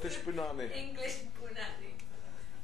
Fish punani. English punani.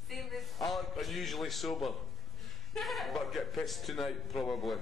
Same as I'm usually sober, but get pissed tonight probably.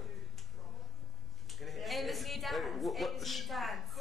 Amos new dance. Hey, what- what- sh- new dance.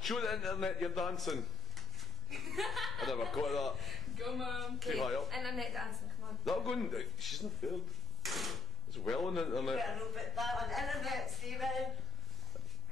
Show the internet you're dancing. I never got that. Go, mum. Too high up. Internet dancing, come on. Not going. She's not failed. It's well on the internet. Better not put that on internet, Stephen.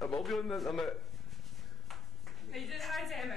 I will be on the internet. No, you did hide Emma.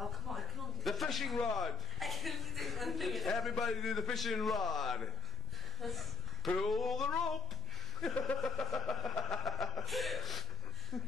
Oh, come on, come on. The fishing rod. I can't do. Everybody do the fishing rod. Pull the rope.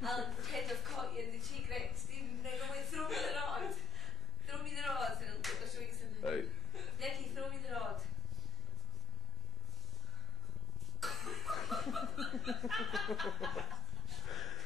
I'll pretend I've caught you in the cheek, right, Stephen? Right, go away, throw me the rod. Throw me the rod and I'll show you something. Right. Nikky, throw me the rod.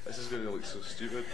This is going to look so stupid.